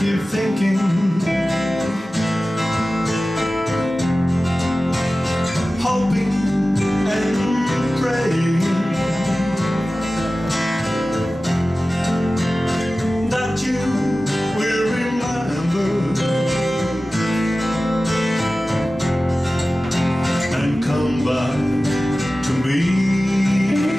keep thinking.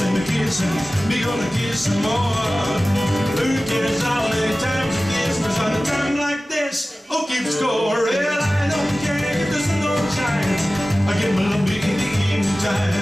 and kiss and be gonna kiss some more. Who cares how many times you kiss me? But a time like this, oh, keeps score. Well, I don't care if there's no time. I get my love in the evening time.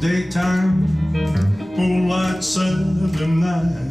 daytime, moonlight said and night.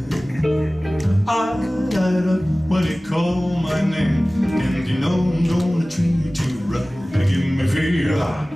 I light up when you call my name, and you know I'm gonna treat you right. You give me fever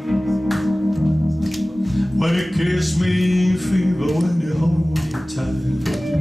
when you kiss me, fever when you hold me tight.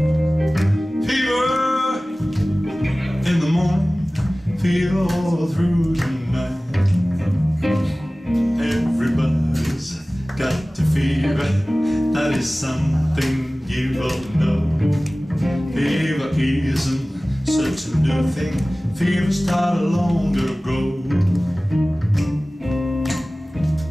isn't such a new thing. Fever started long ago.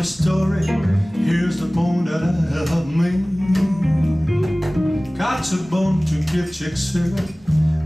My story. Here's the bone that I have made. Got a bone to give chicks cigarette.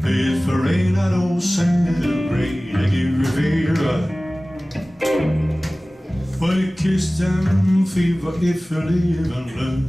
If it rain, don't celebrate. I give you fever. Well, you kiss them fever if you live and learn.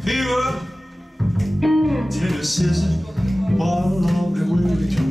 Fever, Tennessee, what a lovely way to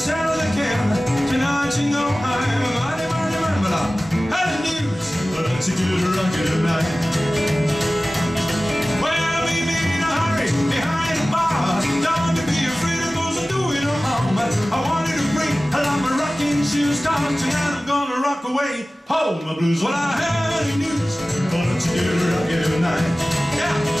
I wanted to bring along my rocking shoes. Cause tonight I'm gonna rock away. Home my blues. Well, I heard the news. Gonna get rock it tonight. Yeah.